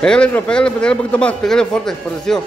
Pégale, pégale, pégale un poquito más, pégale fuerte, parecido.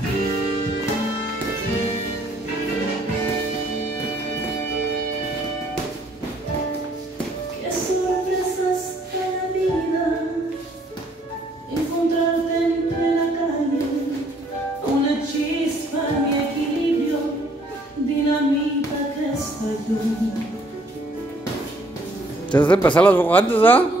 Entonces empezar las antes, ¿ah?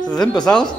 ¿Estás empezados?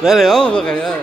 Dale, vamos, Macarena.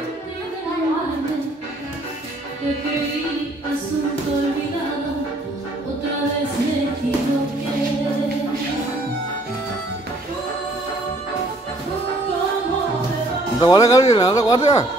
¿No te guardia, Gabriela? ¿No te guardia?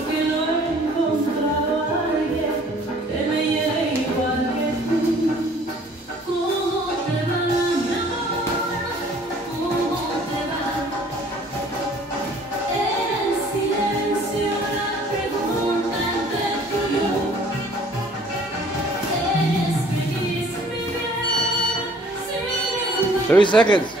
30 seconds.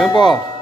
全部